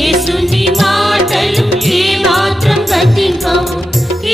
యేసుని మాటలు ఏ మాత్రం గతింపవు.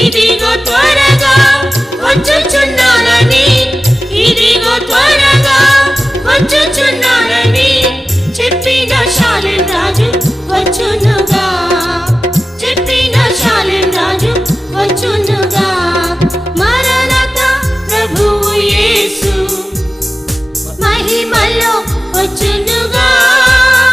ఇదిగో త్వరగా వచ్చుచున్నానని ఇదిగో త్వరగా వచ్చుచున్నానని చెప్పిన శాలి రాజు వచ్చునుగా.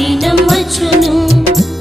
దినం వచ్చును.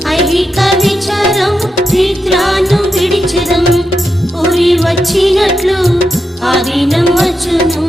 ఐహిక విచారం నిద్రాను విడిచెదం ఉరి వచ్చినట్లు ఆ దినం వచ్చును.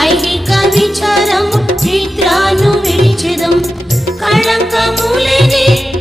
ఐహిక విచారం నిద్రాను విడిచెదం కళంకము లేని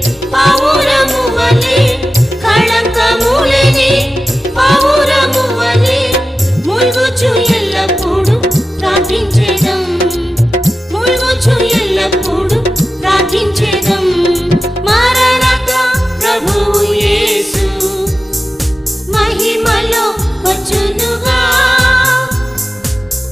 వచ్చునుగా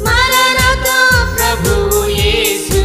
మారణత ప్రభువు యేసు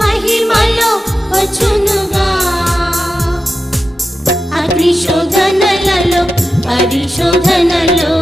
మహిమలో వచ్చునుగా అగ్నిశోధనలలో పరిశోధనలో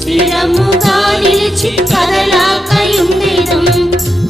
స్థిరముగా నిలిచి కదలాకయుండేదం.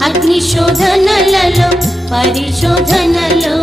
అగ్నిశోధనలలో పరిశోధనలో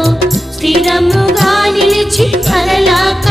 స్థిరముగా నిలిచి కదలాక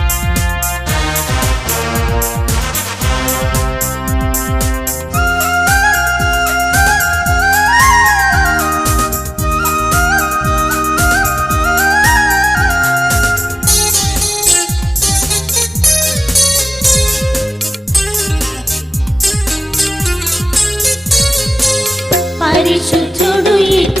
పరిశుద్ధుడు ఇక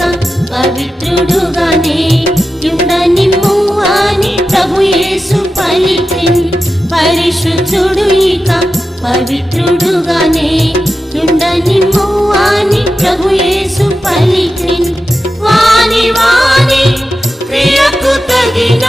పవిత్రుడుగానే యుండనిమ్ము అని ప్రభు యేసు పలికిన్ పరిశుద్ధుడు ఇక పవిత్రుడుగానే యుండనిమ్ము అని ప్రభు యేసు పలికిన్ వాణి వాణి ప్రియకు తగిన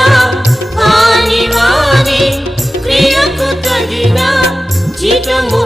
వాణి వాణి ప్రియకు తగిన జీతము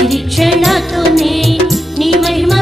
నిరీక్షణతోనే నీ మహిమ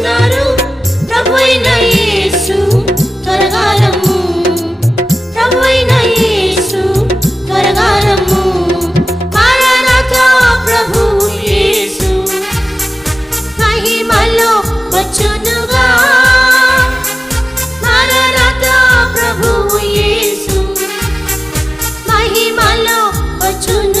सुन